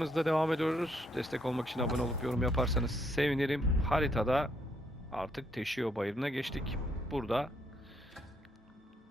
Hızla devam ediyoruz. Destek olmak için abone olup yorum yaparsanız sevinirim. Haritada artık Teşio Bayırı'na geçtik. Burada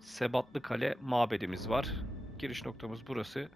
Sebatlı Kale mabedimiz var. Giriş noktamız burası.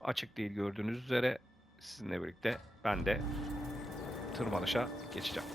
Açık değil gördüğünüz üzere. Sizinle birlikte ben de tırmanışa geçeceğim.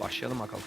Başlayalım bakalım.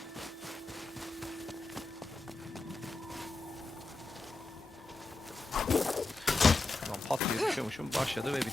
Lan pat diye. Başladı ve bitti.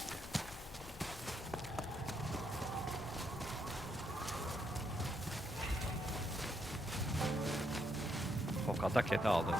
Tokata kete aldı.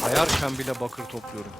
Kayarken bile bakır topluyorum.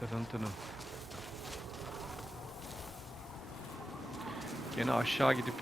Tırın tırın. Gene aşağı gidip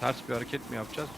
ters bir hareket mi yapacağız?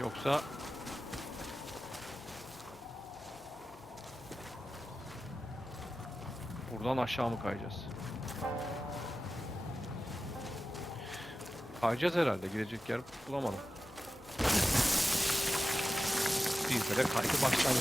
Yoksa buradan aşağı mı kayacağız? Kayacağız herhalde. Girecek yer bulamadım. Bizde de kaydı yapalım.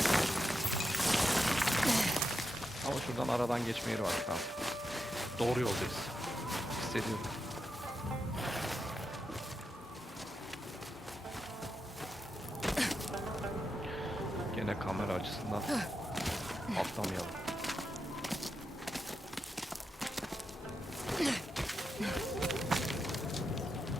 Ama şuradan aradan geçme yeri var. Tamam. Doğru yoldayız. Hissediyorum. Gene kamera açısından atlamayalım.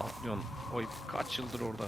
Atlıyorsun? Oy kaç yıldır orada.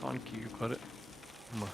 Sanki yukarı mı?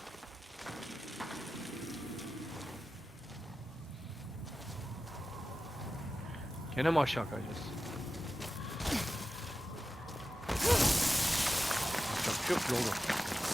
Gene mi aşağı kayacağız? Yapacak bir şey yok yolu.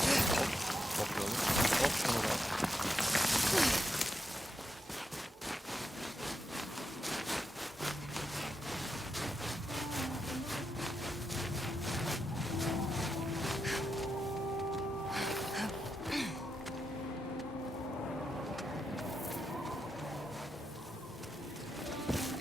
Yolu. Hop şunu da.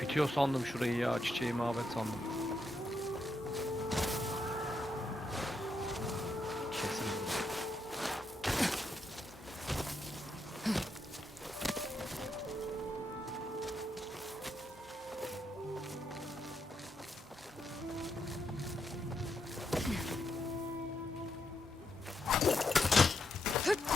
Bitiyor sandım şurayı ya. Çiçeği mabet sandım.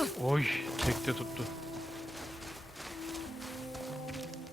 Oy, tekte tuttu.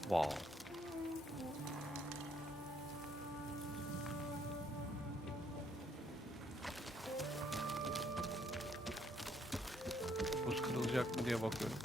Wow. Buz kırılacak mı diye bakıyorum.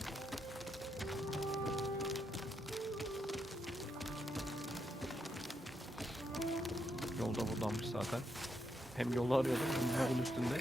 Yolda buradanmış zaten. Hem yolu arıyordum hem yolun üstünde.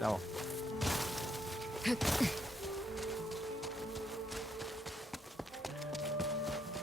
Devam.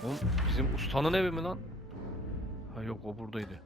Oğlum bizim ustanın evi mi lan? Ha yok o buradaydı.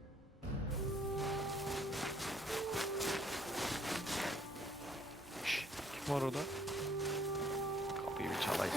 Şşş, kim var orada? Kapıyı bir çalayım.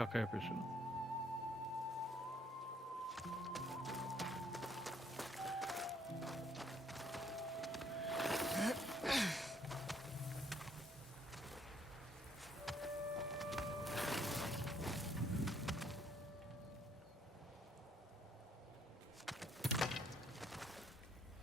Şaka yapıyorsun.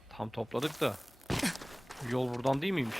Tam topladık da yol buradan değil miymiş?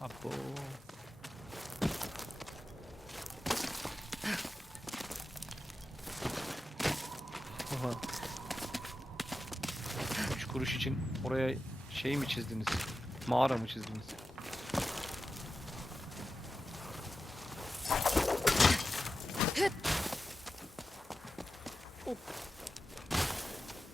Abo. Kuruş için oraya şey mi çizdiniz? Mağara mı çizdiniz?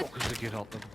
Çok hızlı geri atladım.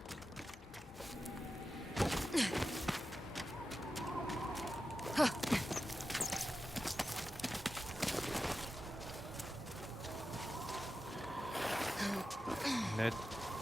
Ne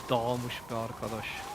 dağmış be arkadaş.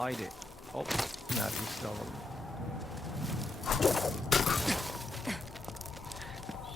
Haydi. Hop. Neredeyse alalım.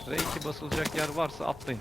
R2 basılacak yer varsa atlayın.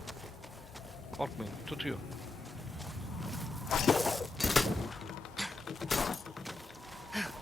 Korkmayın. Tutuyor.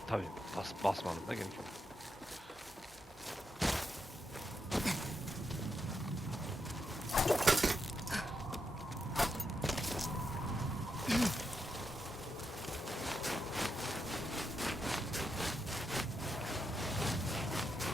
Tabii bas, basmanız da gerek yok.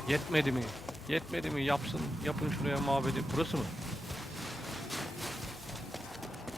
Yetmedi mi? Yetmedi mi? Yapsın, yapın şuraya mabedi. Burası mı?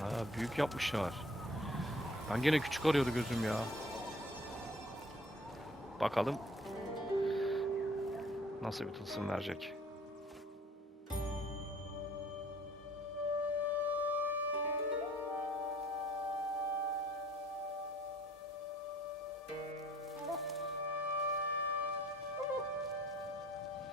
Ha, büyük yapmışlar. Ben gene küçük arıyordu gözüm ya. Bakalım nasıl bir tılsım verecek.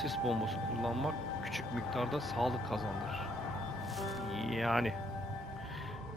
Sis bombası kullanmak küçük miktarda sağlık kazandırır. Yani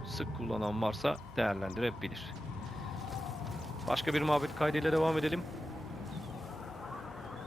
sık kullanan varsa değerlendirebilir. Başka bir muhabbet kaydıyla devam edelim.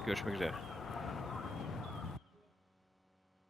Görüşmek üzere.